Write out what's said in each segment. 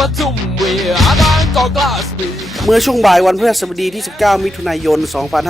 ก็กลาสปีเมื่อช่วงบ่ายวันพฤหัสบดีที่ 19 มิถุนายน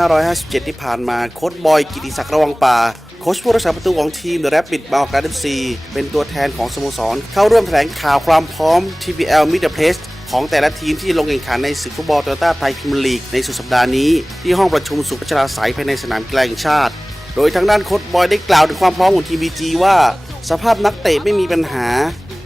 2557 ที่ผ่านมาโค้ชบอยกิติศักดิ์ระวังป่าโค้ชผู้รักษาประตูของทีม The Rapid บางกอกการ์เดนซีเป็นตัวแทนของสโมสร เข้าร่วมแถลงข่าวความพร้อม TPL Mid the Place ของแต่ละทีมที่ลงแข่งขันในศึกฟุตบอลโตโยต้าไทยพรีเมียร์ลีกในสุดสัปดาห์นี้ ที่ห้องประชุมสุพัชราสายภายในสนามกีฬาแห่งชาติ โดยทางด้านโค้ชบอยได้กล่าวถึงความพร้อมของทีม BG ว่า สภาพนักเตะไม่มีปัญหา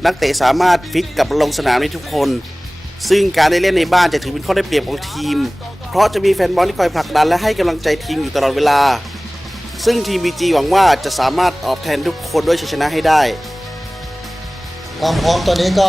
นักเตะสามารถฟิตกับลงสนามได้ทุกคน ซึ่งการได้เล่นในบ้านจะถือเป็นข้อได้เปรียบของทีม เพราะจะมีแฟนบอลที่คอยผลักดันและให้กำลังใจทีมอยู่ตลอดเวลา ซึ่งทีม BG หวังว่าจะสามารถตอบแทนทุกคนด้วยชัยชนะให้ได้ ความพร้อมตัวนี้ก็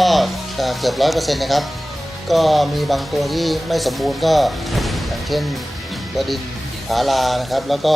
เกือบร้อยเปอร์เซ็นต์นะครับ ก็มีบางตัวที่ไม่สมบูรณ์ก็อย่างเช่นบดินผาลานะครับ แล้วก็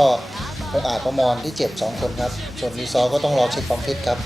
องอาจประมอนที่เจ็บ 2 คนครับ ส่วนรีซอร์ก็ต้องรอเช็คความฟิตครับ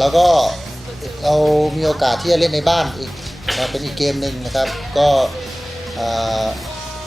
แล้วก็ เรามีโอกาสที่จะเล่นในบ้านอีกเป็นอีกเกมหนึ่งนะครับ ก็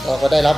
เราก็ได้รับ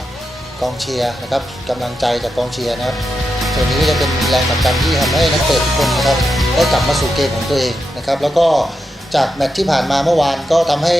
กองเชียร์นะครับกำลังใจจากกองเชียร์นะครับ ส่วนนี้ก็จะเป็นแรงผลักดันที่ทำให้นักเตะทุกคนนะครับได้กลับมาสู่เกมของตัวเองนะครับ แล้วก็จากแมตช์ที่ผ่านมาเมื่อวานก็ทำให้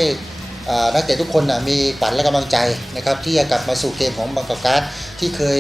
นักเตะทุกคนนะมีฝันและกำลังใจนะครับที่จะกลับมาสู่เกมของบางกอกการ์ดที่เคย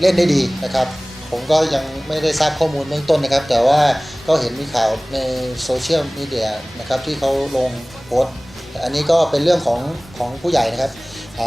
เล่นได้ดีนะครับ ผมก็ยังไม่ได้ทราบข้อมูลเบื้องต้นนะครับ แต่ว่าก็เห็นมีข่าวในโซเชียลมีเดียนะครับที่เขาลงโพสต์แต่อันนี้ก็เป็นเรื่องของของผู้ใหญ่นะครับ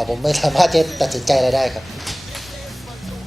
ผมไม่สามารถจะตัดสินใจอะไรได้ครับ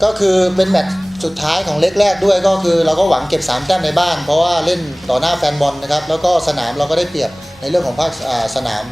ก็คือเป็นแมตช์สุดท้ายของเล็กแรกด้วยก็คือเราก็หวังเก็บ3แต้มในบ้าน เพราะว่าเล่นต่อหน้าแฟนบอลนะครับ แล้วก็สนามเราก็ได้เปรียบในเรื่องของภาคสนาม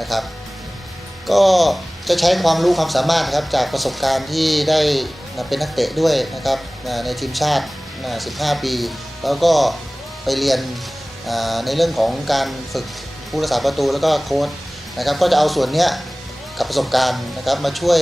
นะครับ ก็จะใช้ความรู้ความสามารถครับจากประสบการณ์ที่ได้ เป็นนักเตะด้วยนะครับในทีมชาติอ่า15 ปี แล้วก็ไปเรียนในเรื่องของการฝึกผู้รักษาประตูแล้วก็โค้ชนะครับก็จะเอาส่วนนี้กับประสบการณ์นะครับมาช่วย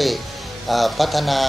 พัฒนา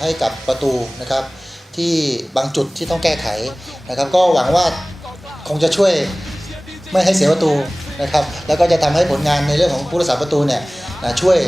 ให้กับประตูนะครับ ที่บางจุดที่ต้องแก้ไขนะครับ ก็หวังว่าคงจะช่วยไม่ให้เสียประตูนะครับ แล้วก็จะทำให้ผลงานในเรื่องของผู้รักษาประตูเนี่ยช่วย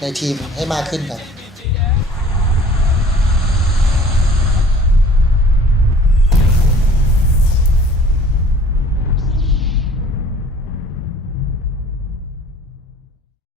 ในทีมให้มากขึ้นครับ